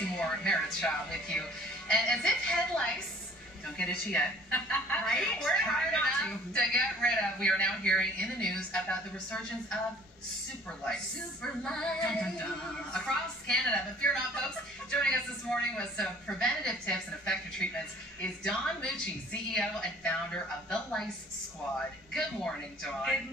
More Moore, Meredith Shaw with you. And as if head lice, don't get itchy yet. right? We're hard enough to. to get rid of. We are now hearing in the news about the resurgence of super lice. Super lice. Dun, dun, dun. Across Canada. But fear not, folks. Joining us this morning with some preventative tips and effective treatments is Dawn Mucci, CEO and founder of the Lice Squad. Good morning, Don. Good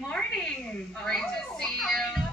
morning. Great oh, to see you.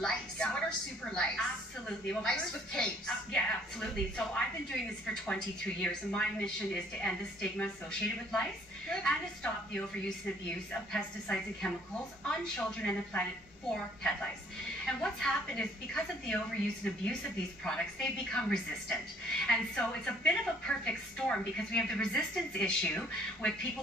Lice. Yeah. What are super lice? Absolutely. Well, Lice first- with capes. uh, yeah, absolutely. So I've been doing this for 23 years, and my mission is to end the stigma associated with lice Good. and to stop the overuse and abuse of pesticides and chemicals on children and the planet for pet lice. And what's happened is because of the overuse and abuse of these products, they've become resistant. And so it's a bit of a perfect storm because we have the resistance issue with people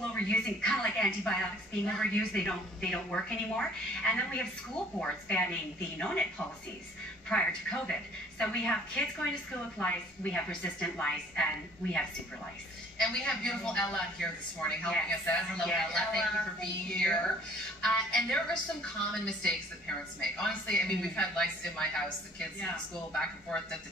overusing, kind of like antibiotics being overused, they don't they don't work anymore. And then we have school boards banning the no-nit policies prior to COVID. So we have kids going to school with lice, we have resistant lice, and we have super lice. And we have beautiful Ella here this morning helping Yes. us out. Hello, Yes. Ella. Thank you for being thank you. here. Uh, and there are some common mistakes that parents make. Honestly, I mean, we've had lice in my house, the kids Yeah. in school, back and forth, da da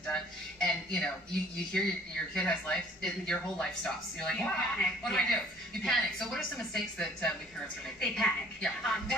da. And, you know, you, you hear your, your kid has life, it, your whole life stops. You're like, You wow, panic, what do I do? You panic. So, what are some mistakes that uh, we parents are making? They panic. Yeah. Um,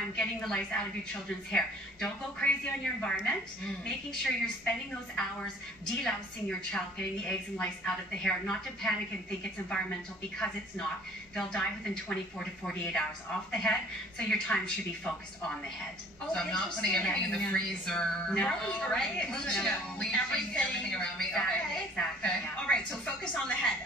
time getting the lice out of your children's hair. Don't go crazy on your environment. Mm. Making sure you're spending those hours delousing your child, getting the eggs and lice out of the hair. Not to panic and think it's environmental because it's not. They'll die within 24 to 48 hours off the head. So your time should be focused on the head. Oh, so, I'm not putting everything in the Yeah. freezer. No. Right, right. Bleaching, Bleaching bleaching everything. everything around me. Exactly. Okay. Exactly. Okay. yeah. All right, so focus on the head.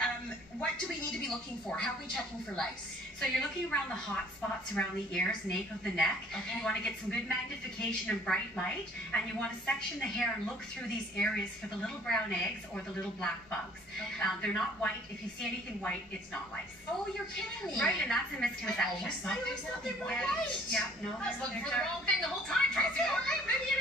Um, what do we need to be looking for? How are we checking for lice? So you're looking around the hot spots around the ears, nape of the neck. Okay. You want to get some good magnification and bright light, and you want to section the hair and look through these areas for the little brown eggs or the little black bugs. Okay. Um, they're not white. If you see anything white, it's not lice. Oh, you're kidding me. Right, and that's a misconception. I always thought they were white. Yeah, no, I was looking for the wrong thing the whole time, Tracey. Okay, all right, maybe you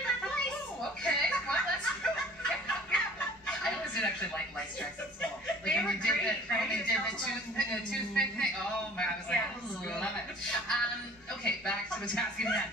okay, back to the task at hand.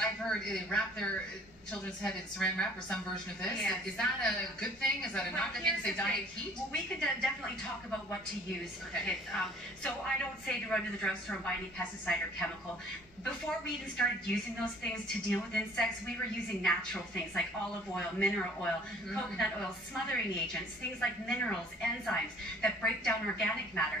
I've heard, they wrap their children's head in saran wrap or some version of this. Yes. Is that a good thing? Is that a Well, not good thing? Because they die of heat? Well, we could de- definitely talk about what to use for Okay. kids. Um, so I don't say to run to the drugstore and buy any pesticide or chemical. Before we even started using those things to deal with insects, we were using natural things like olive oil, mineral oil, Mm-hmm. coconut oil, smothering agents, things like minerals, enzymes that break down organic matter.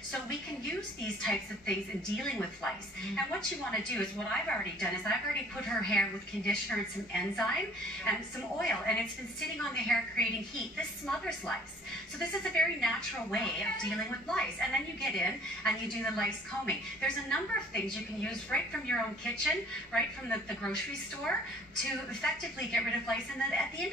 So we can use these types of things in dealing with lice. Mm-hmm. And what you want to do is what I've already done is I've already put her hair with conditioner and some enzyme and some oil, and it's been sitting on the hair creating heat. This smothers lice. So this is a very natural way of dealing with lice. And then you get in and you do the lice combing. There's a number of things you can use right from your own kitchen, right from the, the grocery store to effectively get rid of lice. And then at the end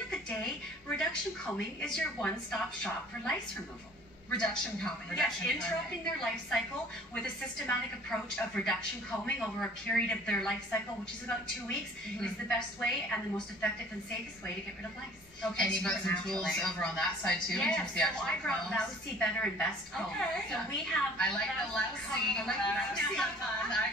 of the day, reduction combing is your one-stop shop for lice removal. Reduction combing. Yes, Reduction interrupting their life cycle with a systematic approach of reduction combing over a period of their life cycle, which is about two weeks, Mm-hmm. is the best way and the most effective and safest way to get rid of lice. Okay, And you've got some tools supernaturally. over on that side too, in Yes, terms of the so I brought lousy, better, and best combs. Okay. So we have. I like the lousy. I like the lousy. I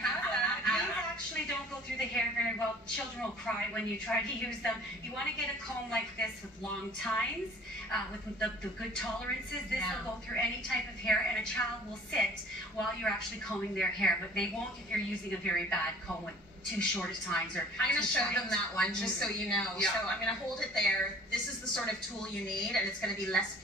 got that. These Yeah. actually don't go through the hair very well. Children will cry when you try to use them. You want to get a comb like this with long tines, uh, with the, the good tolerances. This Yeah. will go through any type of hair, and a child will sit while you're actually combing their hair, but they won't if you're using a very bad comb with too short of tines or. I'm gonna show tight. them that one just so mm. you know. Yeah. So I'm going to hold it there. This is the sort of tool you need, and it's going to be less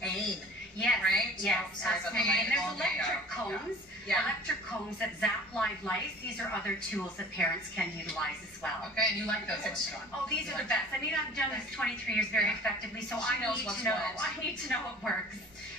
pain. Yes. Right? Yes. Oh, sorry about the And there's electric yeah. combs. Yeah. Electric combs that zap live lice. These are other tools that parents can utilize as well. Okay, and you like those oh, ones, John? Oh, these are the best. I mean, I've done this 23 years very effectively, so She I need to know. what. I need to know what works.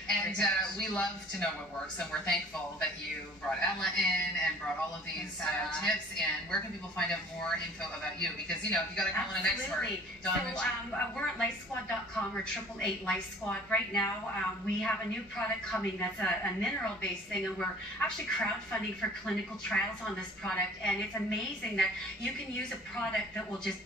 And uh, we love to know what works, and we're thankful that you brought Ella in and brought all of these uh, Thanks, tips in. Where can people find out more info about you? Because you know if you got to call in an expert. Absolutely. So Don Ritchie. um, uh, we're at licesquad.com or triple eight lice squad. Right now, um, we have a new product coming that's a, a mineral-based thing, and we're actually actually crowdfunding for clinical trials on this product, and it's amazing that you can use a product that will just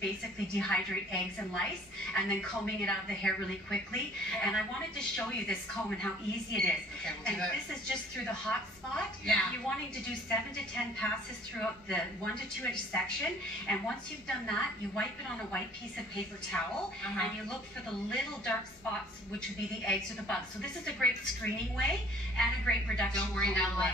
basically dehydrate eggs and lice, and then combing it out of the hair really quickly. And I wanted to show you this comb and how easy it is. Okay, we'll And this is just through the hot spot. Yeah. You're wanting to do seven to ten passes throughout the one to two inch section, and once you've done that, you wipe it on a white piece of paper towel, Uh-huh. and you look for the little dark spots, which would be the eggs or the bugs. So this is a great screening way and a great reduction Don't worry now, way.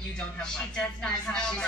you don't have She does not There's have no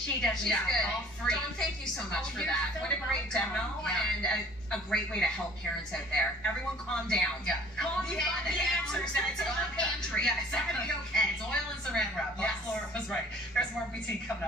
she does She's good. all free. Dawn, thank you so much oh, for that. So what a great welcome. demo yeah. and a, a, great way to help parents out there. Everyone calm down. Yeah. Calm We down. got the answers and in the pantry. Yeah, it's going to be okay. It's oil and saran wrap. Yes. Laura was right. There's more BT coming.